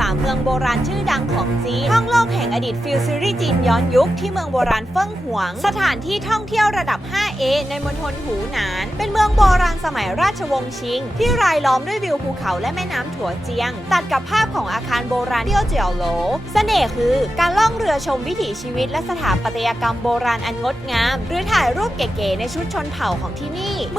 3 เมืองโบราณชื่อดังของจีนท่องโลกแห่งอดีตฟิลซีรีส์จีนย้อนยุคที่เมืองโบราณเฟิ่งหวง สถานที่ท่องเที่ยวระดับ 5A ในมณฑลหูหนาน เป็นเมืองโบราณสมัยราชวงศ์ชิง ที่รายล้อมด้วยวิวภูเขาและแม่น้ำถั่วเจียง ตัดกับภาพของอาคารโบราณเตี้ยวเจียวโหลเสน่ห์คือ การล่องเรือชมวิถีชีวิต และสถาปัตยกรรมโบราณอันงดงาม หรือถ่ายรูปเก๋ๆในชุดชนเผ่าของที่นี่ เ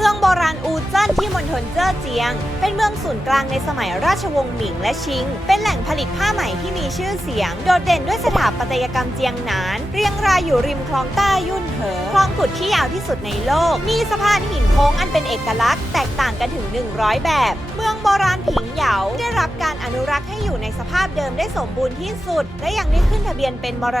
มืองโบราณอูเจิ้นที่มณฑลเจ้อเจียง เป็นเมืองศูนย์กลางในสมัยราชวงศ์หมิงและชิง เป็นแหล่งผลิตผ้าไหมที่มีชื่อเสียง โดดเด่นด้วยสถาปัตยกรรมเจียงหนาน เรียงรายอยู่ริมคลองต้ายุ่นเหอ คลองขุดที่ยาวที่สุดในโลก มีสะพานหินโค้งอันเป็นเอกลักษณ์แตกต่างกันถึง 100 แบบ เมืองโบราณผิงเหยาได้รับการอนุรักษ์ให้อยู่ในสภาพเดิมได้สมบูรณ์ที่สุด และยังได้ขึ้นทะเบียนเป็นมร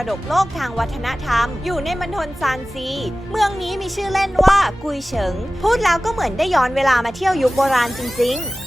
ดกโลกทางวัฒนธรรม อยู่ในมณฑลซานซี เมืองนี้มีชื่อเล่นว่ากุยเฉิง พูดแล้วก็เหมือนได้ย้อนเวลามาเที่ยวยุคโบราณจริง ๆ